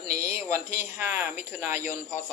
ดนี้วันที่ 5 มิถุนายน พศ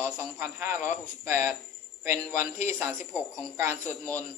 2568 เป็นวันที่ 36 ของการสวดมนต์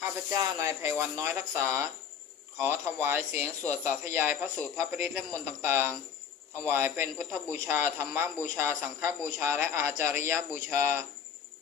ข้าพเจ้านายไพวันน้อยรักษา ขอถวายเสียงสวดสาธยายพระสูตรพระปริตและมนต์ต่างๆ ถวายเป็นพุทธบูชา ธรรมบูชา สังฆบูชา และอาจาริยบูชา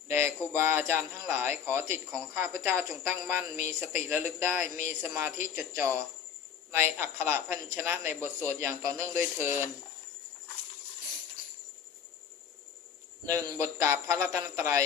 แด่ครูบาอาจารย์ทั้งหลาย ขอจิตของข้าพเจ้าจงตั้งมั่น มีสติระลึกได้ มีสมาธิจดจ่อ ในอักขระพันชนะในบทสวดอย่างต่อเนื่องด้วยเทิน หนึ่งบทกาบพระรัตนตรัย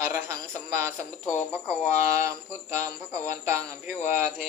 อรหังสัมมาสัมพุทโธพระควาพุทธังพระควันตังอภิวาเท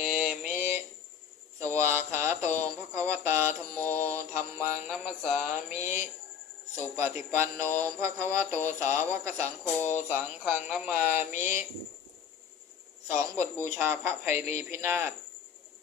มิ สวาขาโตพระควตาธรมโมธรรมังนัมสสามิ สุปฏิปันโนพระควโตสาวกสังโฆสังฆังนามามิสองบทบูชาพระไพรีพินาศ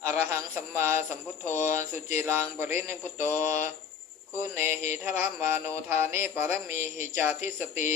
อรหังสัมมาสัมพุทโธสุจิรังปรินิพพุตโต คุณเนหิทรมาโนทานิปรมีหิจาทิสติ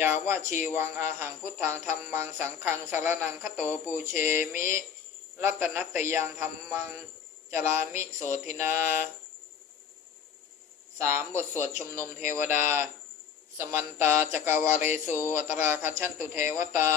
ยาวะชีวังอาหังพุทธังธรรมังสังฆังสารนังคโตปูเชมิ รัตนัตยังธรรมังจรามิโสทินาสามบทสวดชุมนุมเทวดา สมันตาจักวาเรสุอัตราคัจฉันตุเทวตา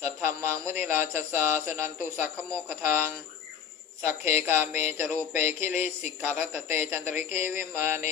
สัทธรรมังมุนิราชสาสุนันตุสักขโมคทัง สักเคกาเมจรูเปคิริสิกขารตเตจันตริเควิมาเน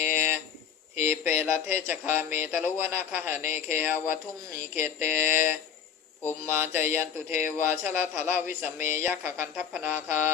ทีเปลเทจคาเมตลุวนาคหเนเคหวทุมมีเคเตภูมมาจยันตุเทวาชลาธาราวิสเมยักขกันทัพพนาคา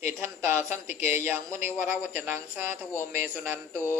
ติทันตาสันติเกยังมุนิวรวจนังสาทโวเมสุนันตุ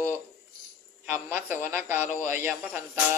ธรรมัสสวนกาโรอายัมพัทันตา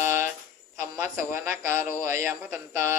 ธรรมัสสวนกาโรอายัมพัทันตา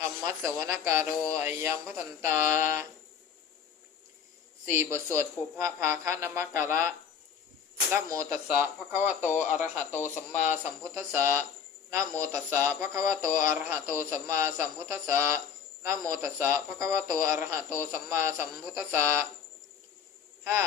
ธรรมัสสวนกาโรอายัมพัทันตา สี่บทสวดภูพระภาคานมกะระนะโมตัสสะภะคะวะโตอะระหะโตสัมมาสัมพุทธัสสะนะโมตัสสะภะคะวะโตอะระหะโตสัมมาสัมพุทธัสสะนะโมตัสสะภะคะวะโตอะระหะโตสัมมาสัมพุทธัสสะห้า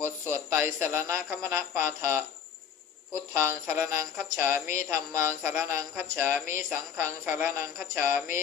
บทสวดไตรสรณคมณปาฐะพุทธังสรนังคัจฉามิธรรมังสรนังคัจฉามิ สังฆังสรนังคัจฉามิ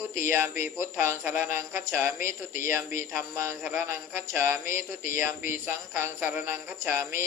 ทุติยามปีพุทธังสารนังคัจฉามิทุติยามปีธรรมังสารนังคัจฉามิทุติยามปีสังฆังสารนังคัจฉามิ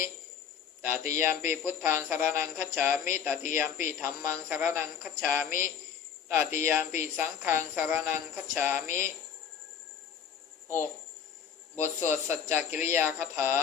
ตติยามปีพุทธังสารนังคัจฉามิตติยามปีธรรมังสารนังคัจฉามิตติยามปีสังฆังสารนังคัจฉามิหกบทสวดสัจจกิริยาคาถา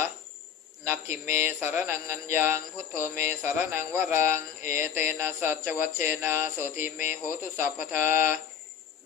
นัตถิเมสารนังอัญญังพุทโธเมสารนังวรัง เอเตนะสัจวัชเชนะโสทิเมโหตุสัพพทา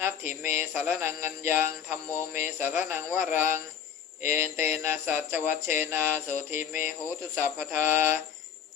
นัตถิเมสารนังอัญญังธรรมโมเมสารนังวรัง เอเตนะสัจวัชเชนะโสทิเมโหตุสัพพทา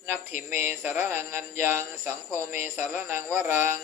นัตถิเมสารนังอัญญัง สังโฆเมสารนังวรัง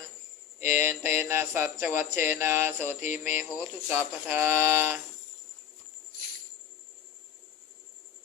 เอเตนะสัจวัชเชนะโสทิเมโหตุสัพพทา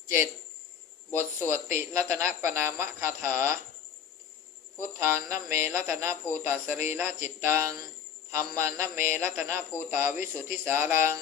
เจ็ดบทสวดติรัตนปนามคาถา พุทธังนัมเมรัตนภูตาสรีละจิตตัง ธรรมานัมเมรัตนภูตาวิสุทธิสารัง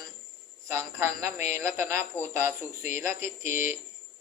สังฆังนเมรัตนภูตาสุสีลทิฏฐิ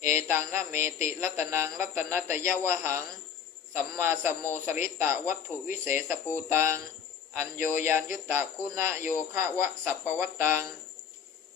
เอตังนเมติรัตนังรัตนตยวหัง สัมมาสมโมสริตะวัตถุวิเศษภูตัง อัญโยยานยุตตะคุณโยคะวะสัพวัตตัง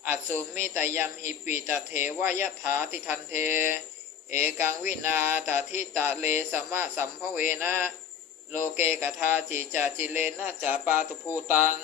อัสสุมิตยมหิปิตเทวายถาติทันเท เอกังวินาตาทิตะเลสมะสัมภเวนะ โลเกกทาจิจาจิเลนะจาปาตุภูตัง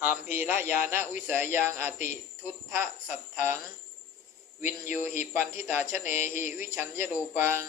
คัมภีระยานะวิสายังอติทุตทะสัทถัง วินยูหิปันทิตาชเนหิวิชัญญรูปัง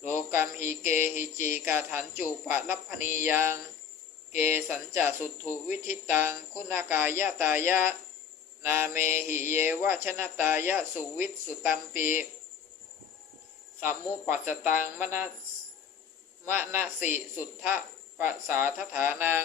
โลกัมหิเกหิจีกาถันจูปะลัพพนียัง เกสัญจาสุถุวิทิตัง คุณากายะตายะ นาเมหิเยวะชนะตายะสุวิตสุตัมปีสัมมุปัสตังมนัส มะนะสิสุทธะปะสาทฐานัง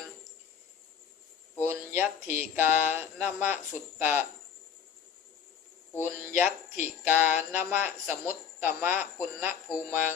ปุญญัตถิกานมะสุตตะ ปุญญัตถิกานมะสมุตตมะปุณณภูมัง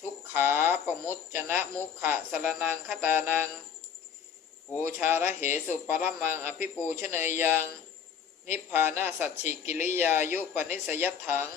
ทุกขาปมุจจนะมุขะสรนังคตานัง ปูชาระเหสุปรมังอภิปูชเนยยัง นิพพานาสัจฉิกิริยายุปนิสยัตถัง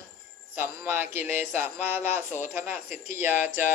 สัมมากิเลสมาละโสธนสิทธิยาจา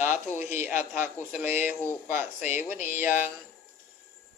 สาธุหิอัฏฐกุสเลหุปะเสวนียัง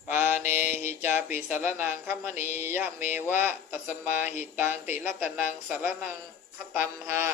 ปาเนหิจาปิสารนังคัมมณียะเมวะตัสมาหิตังติรัตนังสารนังคตัมหะ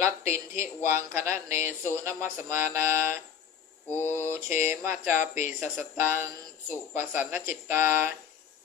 ลัตตินทิวังคณะเนสุนมัสมานาปูเชมาจาปิสสตัง สุปสันนจิตตา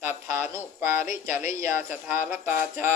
ตัฐานุปาริจริยาสทาลตาจา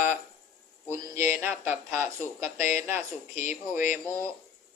ปุญเยนะตัฏฐะสุกเตนะสุขีพระเวโม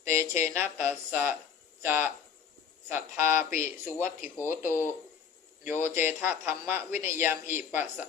เตเชนะตัสสะจะสัทธาปิสุวัติโหตุโยเจทะธรรมวินยามหิปัสสะ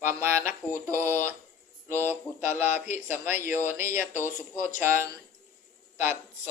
ปมาณภูโต โลกุตลาภิสมโยนิยโตสุโพชัง ตัดโส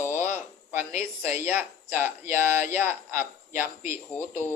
ปนิสยะจะยายะอับยัมปิโหตุ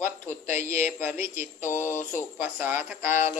วัตถุตเยปริจิตโตสุปสาทกาโล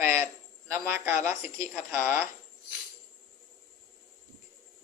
8. นมากาลสิทธิคาถา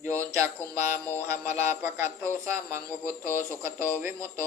โยนจากคุมมาโมหมลาปกัตโทสามังวพุทโธสุขโตวิมุตโต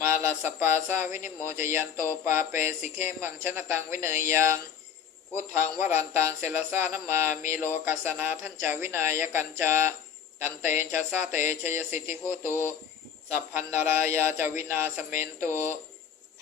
มาลาสปาสาวินิโมจยันโตปาเปสิเคมังชนะตังวิเนยยังพุทธังวรันตังเสลสานมามีโลกัสนาท่านจาวินายกันจาตันเตนชะสาเตชยสิทธิโหตุ สัพพันนารายาจวินาสเมนตุ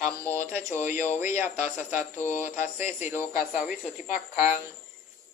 ธรรมโมทโชโยวิยตาสสัตถุทัสเสสิโลกัสวิสุทธิมักขัง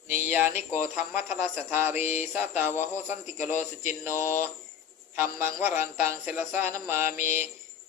นิยานิโกธรรมทัลสทารีสาตาวะโหสันติกโลสจินโนธรรมังวรันตังเสลสานมามี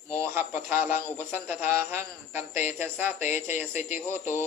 โมหปทาลังอุปสันตทาหังตันเตชะสาเตชยสิทธิโหตุ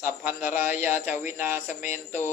สัพพันนรายาจวินาสเมนตุ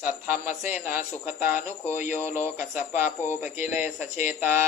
สัทธรรมเสนาสุขตานุโคโยโลกัสสปาโปปกิเลสเชตา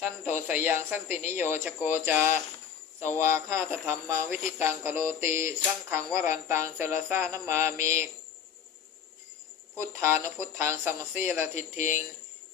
สันโตสยังสันตินิโยชโกจา สวาคาตธรรมมาวิธิตังกโลติสังขังวรันตังเสลสานมามี พุทธานุพุทธังสมสีละทิทิง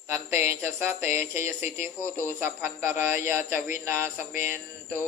ตันเตชะสะเตชยสิทธิโหตุสัพพันตรายาจวินาสเมนตุ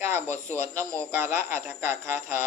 ก้าบทสวดนโมกาละอัฏฐกาคาถา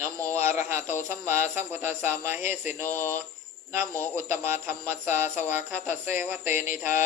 นโมอรหะโตสัมมาสัมพุทธัสสะมะเฮสิโนนโมอุตตมะธรรมัสสะสวากขาตเสวะเตนิธา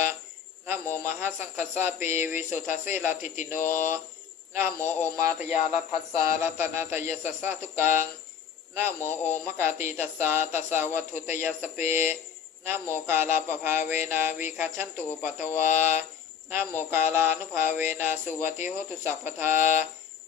นะโมมหาสังคสสะปีวิสุทธเสลาทิติโนนะโมโอมาตยาลัทธัสสะรัตนาตยสสสะทุกังนะโมโอมกาติตัสสะตัสสะวัตถุตยสเปนะโมกาลาปภาเวนาวิคัจฉันตุปัตวานะโมกาลานุภาเวนาสุวัติโหตุสัพพทา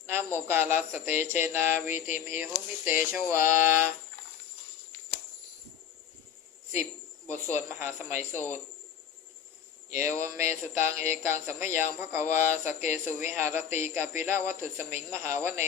นะโมกาลาสเตเชนาวิธิมหิโหมิเตชวาสิบบทสวดมหาสมัยสูตร เยวเมสุตังเอกังสมยังภควาสเกสุวิหารติกาปิละวัตถุสมิงมหาวเน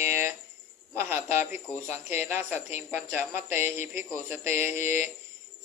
มหาตาภิกขุสังเคนะสัตถิงปัญจมเตหิภิกขุสเตหิ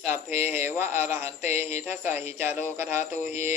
สัพเพเหวะอรหันเตหิทัสสะหิจาโลกธาตุหิ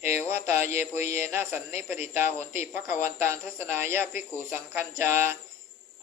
เทวตาเยพุเยนะสันนิปติตาโหนติภควันตังทัศนายาภิกขุสังคัญจา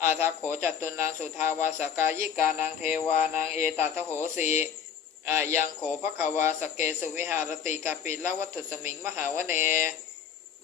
อาทาโขจัตตุนางสุทาวาสกายิกานางเทวานางเอตัทโหสี อายังโขภควาสเกสุวิหารติกาปิละวัตถุสมิงมหาวเน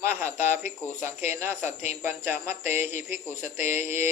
มหาตาภิกขุสังเคนะสัตถิงปัญจมัตเตหิภิกขุสเตหิ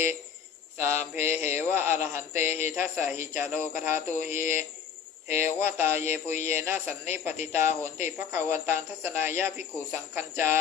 สามเพเหวะอรหันเตหิทัสสะหิจาโลกธาตุหิเทวตาเยปุเยนะสันนิปติตาโหนติภควันตังทัศนายาภิกขุสังคัญจา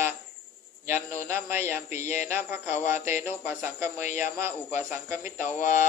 ยันนุนะมะยัมปิเยนะภควาเตนุปสังกเมยามะอุปสังกมิตวา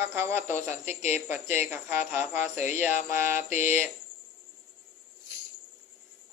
ภควโตสันติเกปัจเจกคาถาภาเสยยามาติ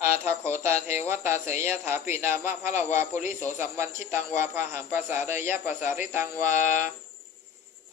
อาทโขตาเทวตาเสยยถาปินามะพะละวาปุริโสสัมบัญชิตังวาพาหังภาษาเรยะภาษาริตังวา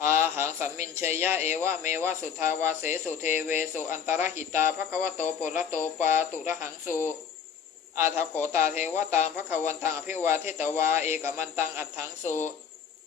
พาหังสัมมินเชยะเอวะเมวะสุทาวาเสสุเทเวสุอันตรหิตาภควโตปุระโตปาตุระหังสุอาทโขตาเทวตังภควันตังอภิวาเทตวาเอกมันตังอัตถังสุ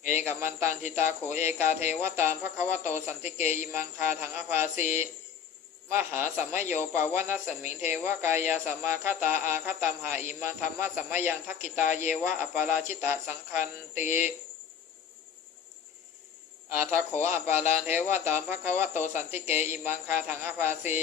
เอกมันตังทิตาโขเอกาเทวตังภควโตสันติเกอิมังคาถังอภาสีมหาสัมมโยปาวนัสสมิงเทวกายาสัมาคตาอาคตัมหาอิมังธรรมะสัมมยังทักกิตาเยวะอปาราชิตะสังคันติอาทโขอปาลานเทวตามภควโตสันติเกอิมังคาถังอภาสี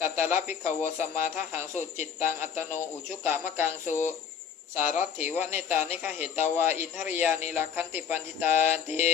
ตัตตระภิกขวสมาทหังสุจิตตังอัตโนอุชุกามกังสุ สารัตถิวะเนตานิคเหตวาอินทริยานิลักขันติปันติตาติ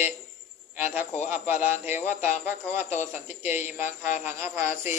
อาทโขอปาลานเทวตามภควโตสันติเกอิมังคาถังอภาสี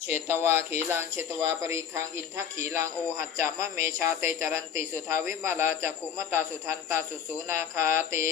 เชตวาขีลังเชตวาปริคังอินทขีลังโอหัจจามะเมชาเตจรันติสุทาวิมาลาจักขุมตาสุทันตาสุสูนาคาติ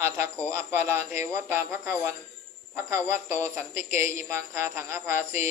อาทโขอปาลานเทวตาภควันภควโตสันติเกอิมังคาถังอภาสี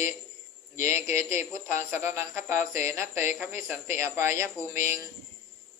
เยเกจิพุทธังสรนังคตาเสนเตขมิสันติอปายภูมิง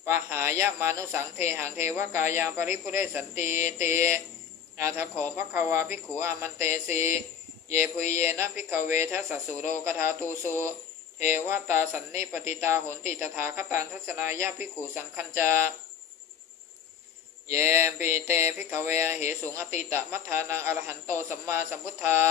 ปหายะมานุสังเทหังเทวกายามปริปุเรสันติเตอาทโขภควาภิกขุอามันเตสีเยพุเยนะภิกขเวทัสสสุโรกธาตูสุเทวตาสันนิปติตาหนติตถาคตันทัศนายาภิกขุสังคัญจาเยปีเตภิกขเวเหสุงอติตะมัทธานังอรหันโตสัมมาสัมพุทธา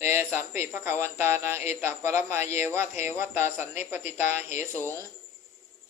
เตสัมปิภควันตานางเอตปรมาเยวะเทวตาสันนิปติตาเหสูง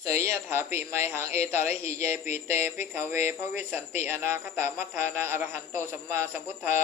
เสยยถาปิไมหังเอตาระหิเยปีเตภิกขเวพระวิสันติอนาคตามัทธานางอรหันโตสัมมาสัมพุทธา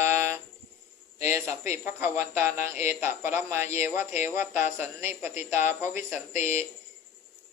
เตสัมปิภควันตานางเอตปรมาเยวะเทวตาสันนิปติตาพระวิสันติ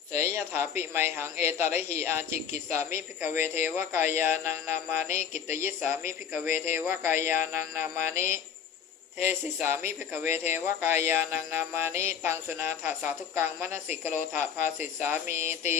เสยยถาปิไมหังเอตาระหิอาจิกิสามิภิกเวเทวกายานังนามานิกิตยิสามิภิกเวเทวกายานังนามานิ เทสิสามิภิกเวเทวกายานังนามานิตังสุนาถสาธุกังมนสิกโลถาภาสิสามีติ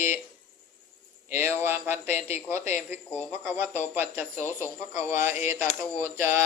เอวันพันเตนติโคเตนภิกขุภควโตปัจจัสโสสงภควาเอตาทโวจา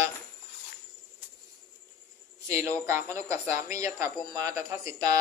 สีโลกามนุกัสสามิยถาภุมมาตทัสิตา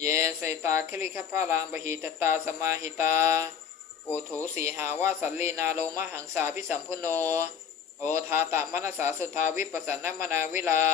เยเสตาคิริคพาลังบหิตตาสมาหิตาปุถุสีหาวาสัลลีนาโลมหังสาพิสัมพุโน โอทาตมนสาสุทาวิปัสสนมนาวิลา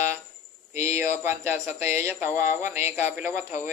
พีโยปัญจสเตยตวาวเนกาปิลวัฏเว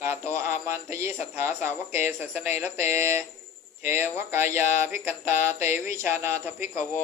ตาโตอามันตยิสัทธาสาวเกสสเนละเต เทวกายาภิกันตาเตวิชานาทภิกขโว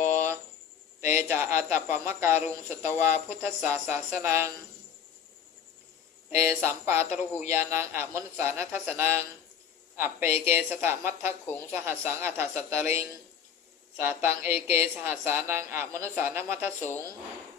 เตจาอัตปมการุงสุตวาพุทธศาสาสนัง เตสัมปาตรุหุยานังอมนสานัทสนัง อัปเปเกสตมัททขุงสหัสังอัฏฐสัตตริง สาตังเอเกสหัสานังอะมนุสานมัทสุง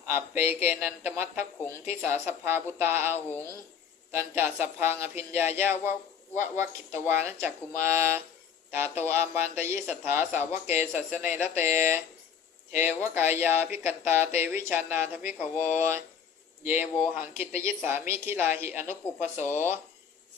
อัปเปเกนันตมัททขุงทิสาสภาบุตาอาหุง ตันจาสพังอภิญญายาวะวะวะคิตวานัจักคุมาตาโตอามันตยิสัทธาสาวเกสัสเนละเต เทวกายาพิกันตาเตวิชานาทพิขโวเยโวหังคิตยิสามิคิลาหิอนุปุปโส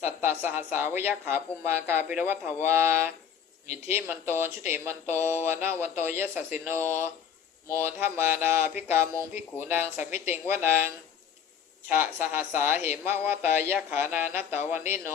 สัตตสหัสสาวยขาภูมากาปิรวัฏวา อิทธิมันโตชุติมันโตวนาวันโตยสสสิโน โมทัมานาพิกามงพิขูนางสมิติงวานางฉะสหัสสาเหมวตายะขานานัตตวันนิโน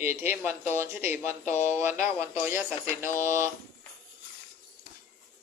อิทธิมันโตชุติมันโตวนาวันโตยสสสิโน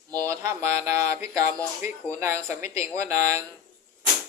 โมทัมานาพิกามงพิขูนางสมิติงวานาง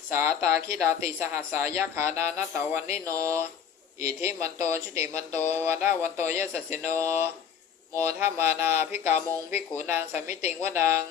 สาตาคิดาติสหัสสายะขานานัตตวันนิโน อิทธิมันโตชุติมันโตวนาวันโตยสสสิโน โมทัมมานาพิกามงพิขูนางสมิติงวนาง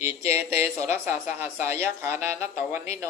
อิเจเตโสรสาสหัสสายะขานานัตตวันนิโน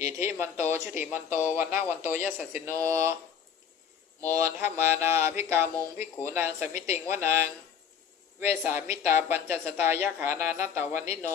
อิทิมันโตชุติมันโตวันนาวันโตยสสสิโนโมทัมมานาพิกามงพิขูนางสมิติงวนางเวสามิตาปัญจสตายะขานานัตตวันนิโน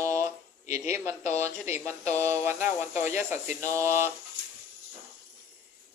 อิทิมันโตชุติมันโตวันนาวันโตยสสสิโน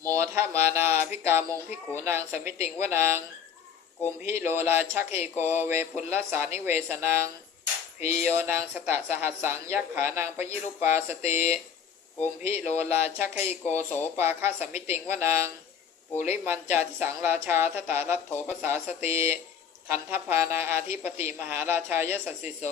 โมทมมานาพิกามงพิขูนางสมิติงวนาง กุมพิโลลาชักเฮโกเวพุลลสานิเวสนังพีโยนางสตะสหัสสังยักขานางปยิรุปาสติกุมพิโลลาชักเฮโกโสปาคาสมิติงวานางปุริมันจาทิสังราชาทตารัตโถภาษาสติขันธพานาอาธิปติมหาราชายสสสิโส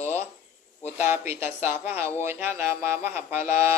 ปุตาปิตัสสาพหาโวยทานามามหาพาลา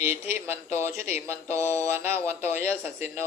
อิทธิมันโตชุติมันโตวนาวันโตยสสสิโน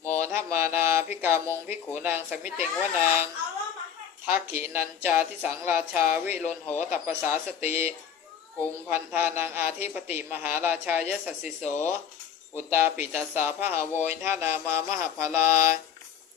โมทัมมานาพิกามงพิขูนางสมิติงวานางทักขินันจาทิสังราชาวิรุณโหตัปปสาสติกุมพันธานางอาธิปติมหาราชายสสสิโส อุตตาปิตัสสาพหาโวยทานามามหาพาลา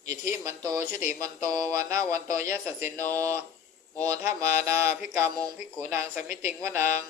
อิทิมันโตชุติมันโตวานาวันโตยสสสิโน โมทัมมานาพิกามงพิขูนางสมิติงวานาง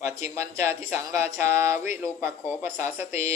ปัจฉิมันจาทิสังราชาวิรูปัโขปสาสติ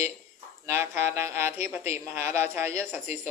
นาคานางอาธิปติมหาราชายสัสสิโส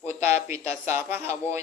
ปุตตาปิตัสสาพหาโวย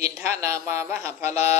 อินทนามามหาพลา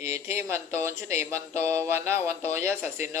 อิทิมันโตชุติมันโตวันนาวันโตยสัสสิโน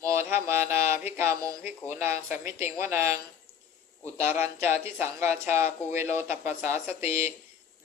โมทัมานาพิกามงพิขูนางสมิติงวานาง อุตารัญจาทิสังราชากุเวโลตัปปสาสติ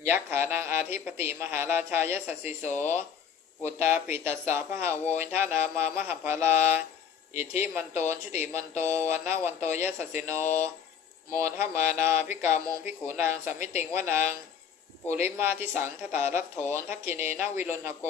ยักขานางอาธิปติมหาราชายสัสสิโส ปุตตาปิตัสสาพหาโวยทานามามหาพลา อิทธิมันโตชุติมันโตวันนาวันโตยสัสสิโน โมทมานาพิกามงพิขูนางสมิติงวานางปุริมาทิสังทตารัตโถนทักกิเนนาวิรุณหโก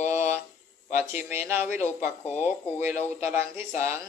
ปัจฉิเมนาวิโรปโขกุเวโลตรังทิสัง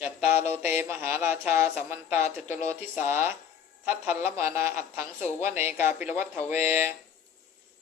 จัตตาโลเตมหาราชาสัมมันตาจตุโลทิสา ทัตทันลมานาอัตถังสุวเนกาปิลวัตเว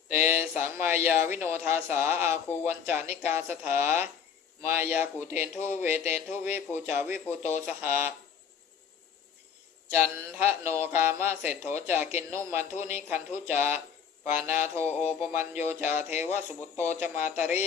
เตสังมายาวิโนทาสาอาคูวันจานิกาสถา มายากุเตนทุเวเตนทุวิภูจาวิภูโตสหะจันทะโนกามะเศรษโถจากินนุมันทุนิคันทุจาปานาโทโอปมันโยจาเทวสุบุตโตจมาตริ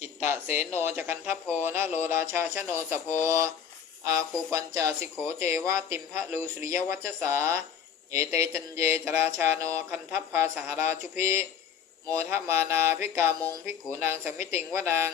จิตตะเสโนจกันทัพโพนะโลราชาชโนสโพอาคูปัญจาสิโขเจวาติมพะลูสริยวัจจสา เอเตจันเยจราชาโนคันทัพพาสหราชุพิโมทมานาพิกามงพิกขูนางสมิติงวนาง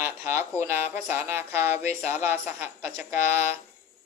อาถาโคนาภาษานาคาเวสาราสหตัชกา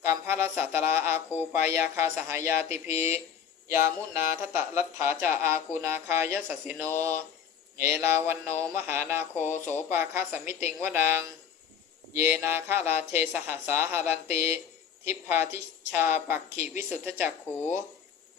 กัมพรสัตราอาคูปายาคาสหายาติพียามุนาทตะรัตถาจาอาคูนาคายสสิโน เอลาวันโนมหานาโคโสปาคาสมิติงวนางเยนาคาราเชสหสาหารันติ ทิพพาทิชาปักขิวิสุทธจักขู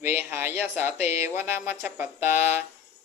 เวหายาสาเตวนามัชปตตา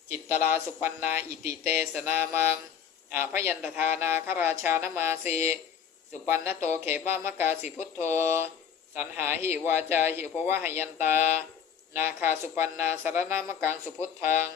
จิตตราสุปันนาอิติเตสนามัง พยันตทานาคราชานมาสีสุปันนโตเขมามกาสิพุทโธ สันหาหิวาจาหิภวะหยันตา นาคาสุปันนาสารนามกังสุพุทธัง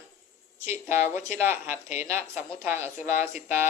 ชิตาวชิระหัตเถนะสมุทังอสุราสิตา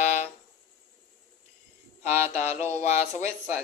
พาตาโลวาสเวสสะ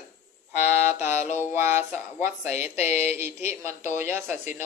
พาตาโลวาสวัสเสเต อิทิมันโตยสสิโน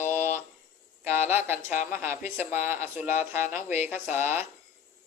กาลกัญชามหาพิสมาอสุราธานเวคสา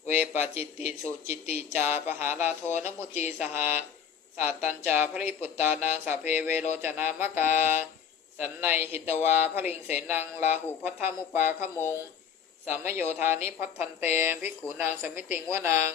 เวปจิตติสุจิตติจาปหาราโทนมุจีสหะสัตตัญจาภริปุตตานางสาเพเวโรจนามกา สันในหิตวาพลิงเสนังลาหุพัทธมุปาขมงสัมโยธานิพัทธันเตภิกขุนางสมิติงวนาง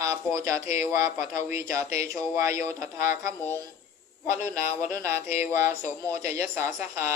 อาโปจาเทวาปัทวีจาเตโชวายโยทธาขมงวัลุนาวลุนาเทวาโสโมจยสาสหะ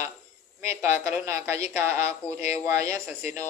เมตตากรุณากายิกาอาคูเทวายสสิโน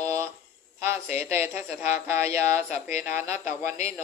ท่าเสเตทัสทากายาสเพนานาตวันนิโน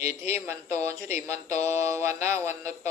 อิทิมันโตชุติมันโตวันนาวันโต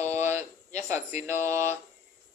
ยสัสสิโน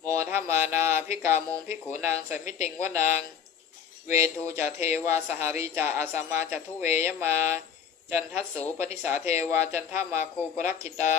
โมทมานาพิกามงพิกขูนางสมิติงวนาง เวทูจะเทวาสหรีจะอาสามาจัทุเวยมา จันทัสสูปนิสาเทวาจันทมาคูปรักขิตา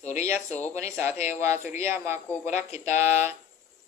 สุริยัสสูปนิสาเทวาสุริยามาคูปรักขิตา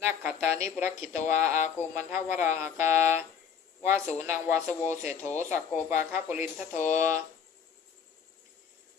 นักขตานิปรักขิตวาอาคูมันทวราหากา วาสูนังวาสโวเสโถสักโกปาคาปุรินทโท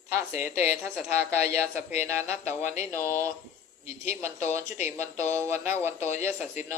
ทะเสเตทัสทากายาสเพนานัตตวันนิโนอิทธิมันโตชุติมันโตวันนาวันโตยสสสิโน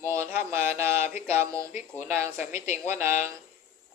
โมทมานาพิกามงพิกขูนางสมิติงวนาง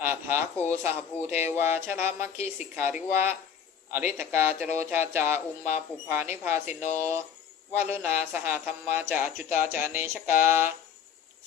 อาถาคูสหภูเทวาชลามัคคีสิกขาริวะ อริตกาจโรชาจาอุมมาปุภานิพาสิโนวาลุนาสหธรรมาจาจุตาจาเนชกา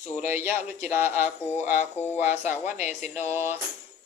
สุเรยะลุจิราอาคูอาคูวาสาวเนสิโน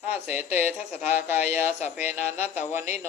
ท่าเสเตทัสทากายาสเพนานัตวันนิโน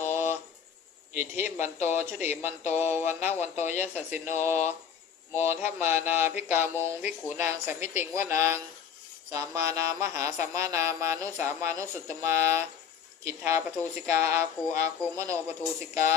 อิทิมันโตชติมันโตวันนาวันโตยสสสิโน โมทัมมานาพิกามงพิกขูนางสมิติงวนางสามานามหาสามานามานุสามานุสุตมาทิทาปทูสิกาอาคูอาคูมโนปทูสิกา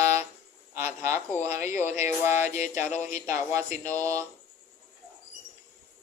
อาถาคูหริโยเทวาเยจารโรหิตาวาสิโน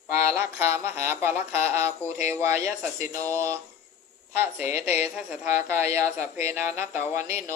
ปาลคามหาปาลคาอาคูเทวายสสสิโนทะเสเตทัสทากายาสเพนานตวันนิโน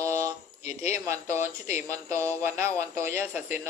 อิทิมันโตชุติมันโตวันนาวันโตยสสสิโน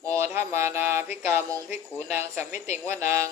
โมทมานาพิกามงพิกขูนางสัมมิติงวนาง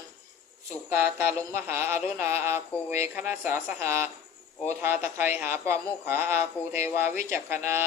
สุกาการุมมหาอารุณาอาคูเวคณสาสหะโอทาตะไคหาปามุขาอาคูเทวาวิจักขณา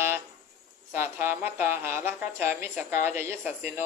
สัทธามตตาหาลักขชามิสกาจยสัสสิโน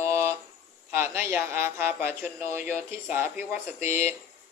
ฐานยังอาคาปชุนโนโยทิสาพิวัสติ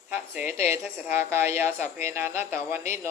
ทะเสเตทัสทากายาสพเพนานาตวันนิโน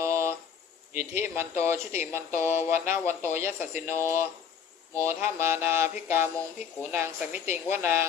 อิทิมันโตชุติมันโตวันนาวันโตยสัสสิโน โมทมานาพิกามงพิกขูนางสมิติงวนาง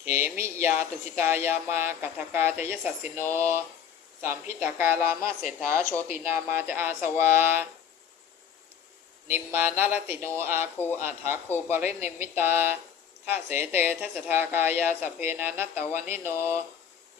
เขมิยาตุสิตายามากัทกาจยสัสสิโนสัมพิตากาลามาเศรษฐาโชตินามาจะอาสวา นิมมานารติโนอาคูอาถาคูปรินิมิตา ทะเสเตทัสทากายาสพเพนานัตตวันิโน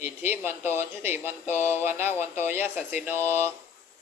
อิทธิมันโตชติมันโตวันาวันโตยะสสสิโน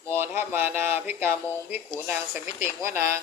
โมทมานาพิกามงพิกขูนางสมิติงวนาง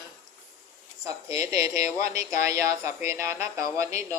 สัทเถเตเทวานิกายาสพเพนานัตตวันิโน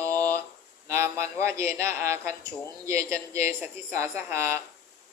นามันว่าเยนะอาคันฉุง เยจันเยสทิสาสหะ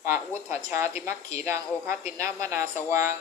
ปะวุฒชาติมักขีรังโอคตินามนาสวัง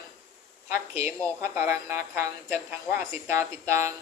ทักเขโมคตารังนาคัง จันทังวะสิตาติตัง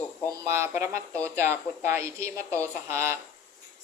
สุพมมาปรมัตโตจาปุตตาอิทิมโตสหะ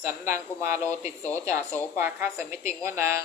สันนังกุมารโลติโสจาโสปาคาสมิติงวนัง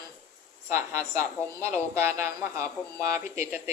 สหัสสะพรหมโลกานังมหาพรหมาพิติตเต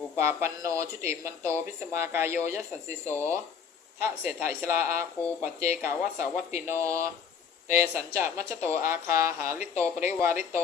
อุปาปันโนชุติมันโตพิสมากายโยยัสสสิโสทะเศรษฐอิสลาอาโคปัจเจกาวสาวัตติโน เตสัญจะมัชโตอาคาหาลิโตปริวาริโต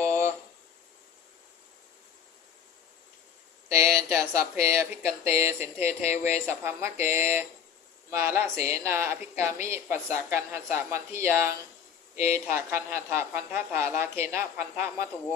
เตจะสัพเพอภิกันเตสินเทเทเวสัพพมะเก มาละเสนาอภิกามิ ปัสสะกันหัสสะมันทิยัง เอถาคันหัถาพันธะถาลาเคนะพันธะมัทโว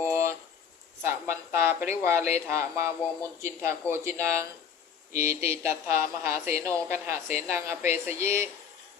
สะมันตาปริวาเลถามาโวมุนจินทาโกจินังอีติตัทามหาเสโนกันหาเสนังอเปสยิ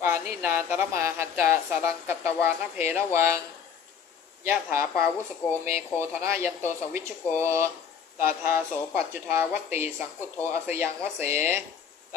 ปานินาตระมาหัจจะสรังกัตตวานเพระวังยะถาปาวุสโกเมโคธนายันโตสวิชโก ตาทาโสปัจจุทาวัตติสังกุโทอสยังวเส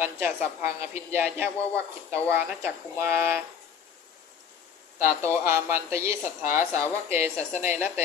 ตันจะสัพพังอภิญญายะวะวะคิตวานจักคุมาตาโตอามันตยิสัทธาสาวกเกสัสเนละเต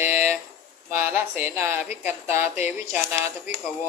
มาละเสนาอภิกันตาเตวิชานาทพิขโว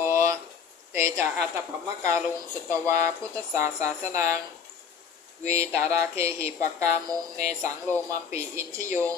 เตจะอัตปมกาลุงสุตวาพุทธศาสาสนังวีตาราเคหิปกามุงเนสังโลมัมปีอินชยง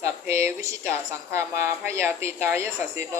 สัพเพวิชิตาสังฆามาพยาติตายสัสสิโน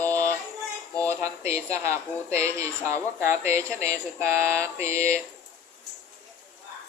โมทันติสหภูเตหิสาวกาเตชเนสุตาติ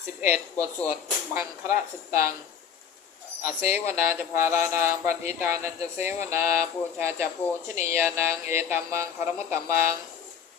11บทสวดมังคระสุตังอาเสวนาจะพารานังบันทิตานันจะเสวนาปูชาจะปูชนียานังเอตัมมังคารมุตตัมมัง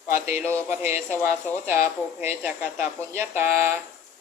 ปฏิโลปเทสวาโสจาปุเพจักตตาปุญญาตา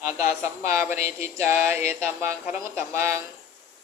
อัตตาสัมมาปณิทิจาเอตัมมังคารมุตตัมมัง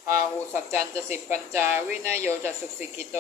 พาหุสัจจันจะสิบปัญจาวินโยจะสุขสิกิโต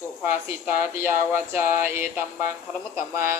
สุภาสิตาติยาวาจา เอตัมมังคารมุตตมัง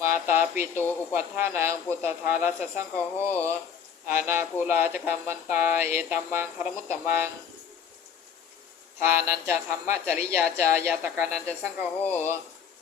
มาตาปิโตอุปัฏฐานังปุตตทารัสสังคโหอานาคูลาจกรรมันตา เอตัมมังคารมุตตมัง ทานันจะธรรมจริยาจายาตกานันจะสังฆโห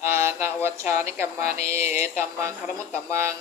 อานาวัชชานิกัมมานีเอตัมมังคารมุตตมัง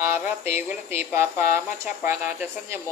อารติวิรติปาปามัชฌปานาจะสัญญโม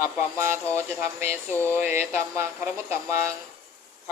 อัปปมาโทจะทำเมสุเอตัมมังคารมุตตมัง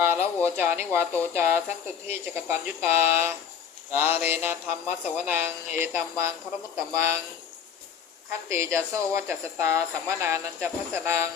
คาลโวจานิวาโตจา สันตุทิจกตัญยุตา กาเรนะธรรมสวนัง เอตัมมังคารมุตตมัง ขันติจะโซวัจสตาสัมมนานันจะทัสนัง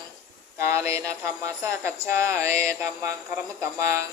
กาเลนะธรรมาสากัจฉาเอตัมมังคารมุตตมัง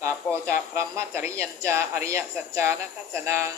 ตาโปจะพรหมจริยัญจาอริยสัจจานัทัสนัง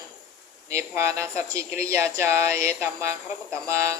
นิพพานัสัจฉิกิริยาจาเอตัมมังคารมุตตมัง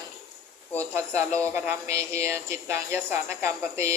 โพธัสสะโลกธรรมเมเหียจิตตังยสสานกรรมปติ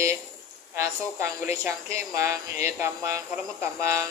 อาโซกังวิริชังเขมัง เอตามมังคารมุตตมัง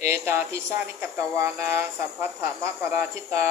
เอตาทิสานิกตวานาสัพพัทธมะปราชิตา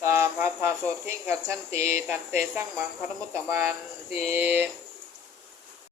สามพัทธาโสทิงกัจฉันติ ตันเตสังมังคารมุตตมันติ